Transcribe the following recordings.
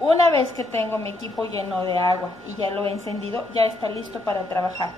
Una vez que tengo mi equipo lleno de agua y ya lo he encendido, ya está listo para trabajar.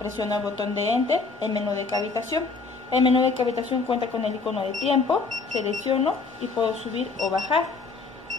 Presiono el botón de Enter, el menú de cavitación. El menú de cavitación cuenta con el icono de tiempo, selecciono y puedo subir o bajar.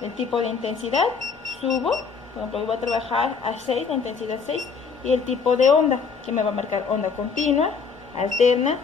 El tipo de intensidad, subo, por ejemplo, voy a trabajar a 6, la intensidad 6, y el tipo de onda, que me va a marcar onda continua, alterna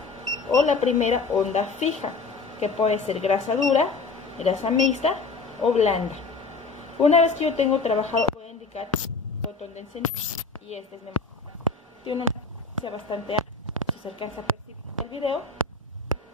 o la primera onda fija, que puede ser grasa dura, grasa mixta o blanda. Una vez que yo tengo trabajado, voy a indicar el botón de encendido y este es mi Tiene una frecuencia bastante alta, si se alcanza a percibir el video,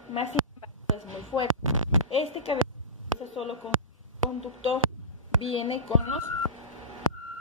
más sin embargo es muy fuerte. Este cabello solo con conductor viene con los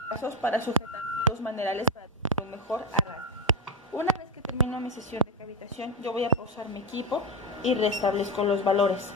brazos para sujetar los manerales para tener un mejor arranque. Una vez que termino mi sesión de cavitación, yo voy a pausar mi equipo y restablezco los valores.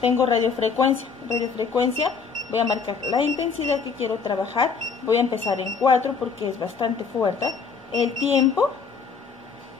Tengo radiofrecuencia. Radiofrecuencia voy a marcar la intensidad que quiero trabajar, voy a empezar en 4 porque es bastante fuerte, el tiempo.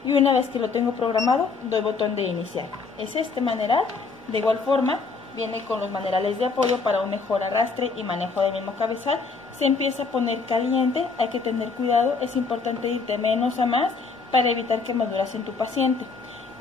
Y una vez que lo tengo programado doy botón de iniciar. Es este maneral, de igual forma viene con los manerales de apoyo para un mejor arrastre y manejo del mismo cabezal, se empieza a poner caliente, hay que tener cuidado, es importante ir de menos a más para evitar quemaduras en tu paciente.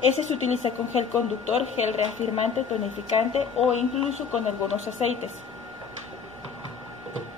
Ese se utiliza con gel conductor, gel reafirmante, tonificante o incluso con algunos aceites.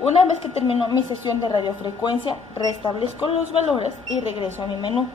Una vez que termino mi sesión de radiofrecuencia, restablezco los valores y regreso a mi menú.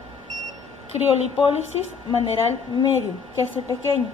Criolipólisis maneral medio, que hace pequeño.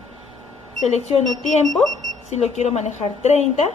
Selecciono tiempo, si lo quiero manejar 30,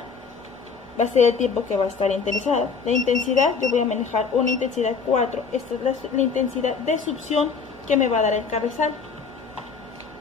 va a ser el tiempo que va a estar interesado. La intensidad, yo voy a manejar una intensidad 4, esta es la, la intensidad de succión que me va a dar el cabezal.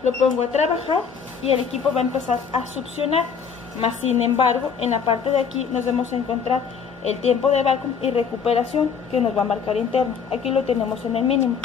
Lo pongo a trabajar y el equipo va a empezar a succionar. Más sin embargo, en la parte de aquí nos vamos a encontrar el tiempo de vacuum y recuperación que nos va a marcar interno. Aquí lo tenemos en el mínimo.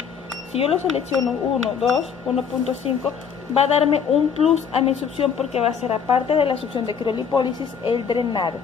Si yo lo selecciono 1, 2, 1.5, va a darme un plus a mi succión porque va a ser aparte de la succión de criolipólisis el drenado.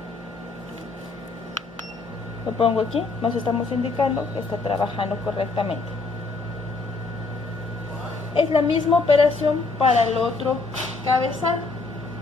Lo pongo aquí, nos estamos indicando que está trabajando correctamente. Es la misma operación para el otro cabezal.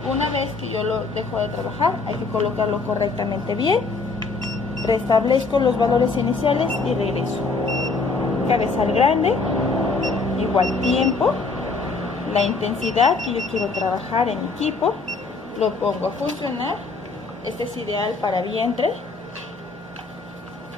Una vez que yo lo dejo de trabajar, hay que colocarlo correctamente bien. Restablezco los valores iniciales y regreso. Cabezal grande, igual tiempo, la intensidad que yo quiero trabajar en equipo, lo pongo a funcionar. Este es ideal para vientre.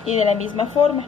Y de la misma forma,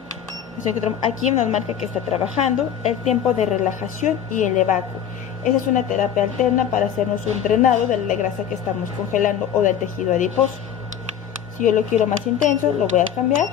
aquí nos marca que está trabajando el tiempo de relajación y el evacuo. Esa es una terapia alterna para hacernos un drenado de la grasa que estamos congelando o del tejido adiposo. Si yo lo quiero más intenso, lo voy a cambiar.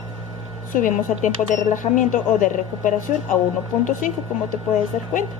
Subimos al tiempo de relajamiento o de recuperación a 1.5, como te puedes dar cuenta.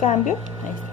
Cambio, ahí está.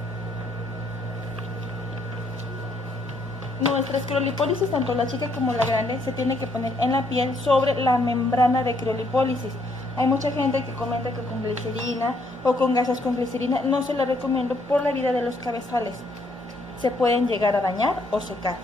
Nuestras criolipólisis, tanto la chica como la grande, se tiene que poner en la piel sobre la membrana de criolipólisis. Hay mucha gente que comenta que con glicerina o con gasas con glicerina no se la recomiendo por la vida de los cabezales. Se pueden llegar a dañar o secar.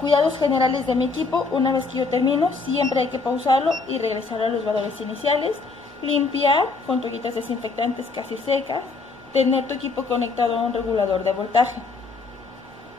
Cuidados generales de mi equipo, una vez que yo termino, siempre hay que pausarlo y regresar a los valores iniciales. Limpiar con toallitas desinfectantes casi secas. Tener tu equipo conectado a un regulador de voltaje.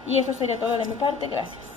Y eso sería todo de mi parte. Gracias.